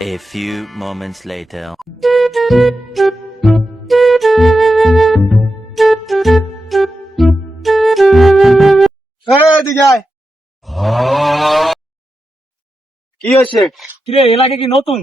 A few moments later. কি হয়েছে? কিরে এলাকা কি নতুন?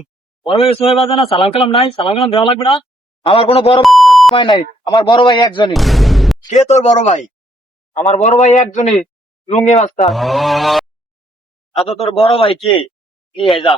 বড় ভাই সোহেব আছে না সালাম কালাম নাই সালাম কালাম দেওয়া লাগবে না? আমার কোনো বড় ভাই সময় নাই। আমার বড় ভাই একজনই। কে তোর বড় ভাই? আমার বড় ভাই একজনই লুঙ্গি মাস্টার। আচ্ছা তোর বড় ভাই কে? কি যা।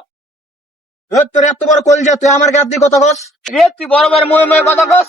তোর এত বড় কল যা তুই আমার গাছ দিয়ে কথা কস? রে তুই বড় ভাইয়ের মুয়ে মুয়ে কথা কস?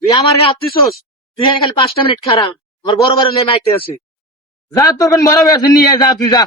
তুই আমার গাছ দিছস? তুই এখানে খালি পাঁচটা মিনিট খারাপ। আমার বড় ভাইয়ের লেগে মাইতে আছে। যা তোর কোন বড় ভাই আছে নিয়ে যা তুই যা।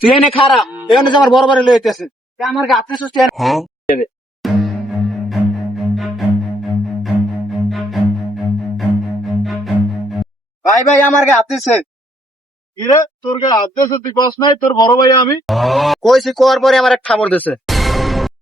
তুই এনে খারাপ। এখানে যে আমার বড় ভাইয়ের লেগে আছে তুই আমার গাছ দিছস তুই ভাই ভাই আমার গায়ে হাত দিছে। কিরে তোর গায়ে হাত দিয়েছে তুই কস নাই তোর বড় ভাই আমি। কইছি কোয়ার পরে আমার এক থামর দিছে।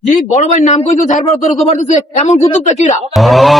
জি বড় ভাই নাম কইছো তারপর তোর খবর দিছে এমন কুতুবটা কিরা?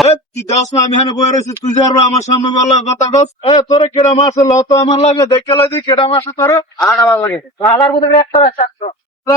এ, তুই দাস না আমি এখানে বয়ে রয়েছি তুই যে আর আমার সামনে বলা কথা কস। এ তোরে কেডা মাসে লত আমার লাগে দেখে লই দি কেডা মাসে তোরে। আর আমার লাগে। আলার মধ্যে একটা রাখছো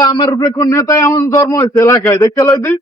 আমার উপরে কোন নেতা এমন ধর্ম হয়েছে এলাকায় দেখে লই দি।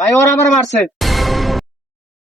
ভাই ওরা আমার মারছে।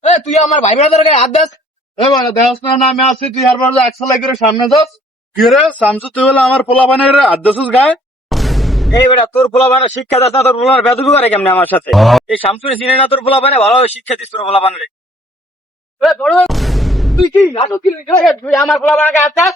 এ তুই আমার ভাই ব্রাদার গায়ে হাত দাস? এ বলে দেখাস না না আমি আসছি তুই আর বলে একশো লাগে সামনে যাস। কি রে শামসু তুই বলে আমার পোলা বানাই রে হাত দিয়েছিস গায়ে? এই বেটা তোর পোলা বানা শিক্ষা দাস না তোর পোলার বেদবি করে কেমনে আমার সাথে? এই শামসুরে চিনে না তোর পোলা বানে ভালো শিক্ষা দিস তোর পোলা বানরে তুই কি নাটক কি তুই আমার পোলা বানাকে হাত দাস?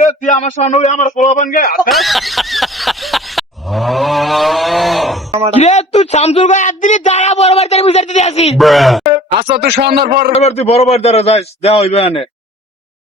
রে তুই আমার সামনে ওই আমার পোলা বান গায়ে হাত দিস? তুই শামসুর গায়ে হাত দিলি? দাঁড়া বড় ভাই বিচারতে দিয়ে আসি। আচ্ছা তুই সন্ধ্যার পর তুই বড় বাড়ি দ্বারা যাইস দেওয়া হইবে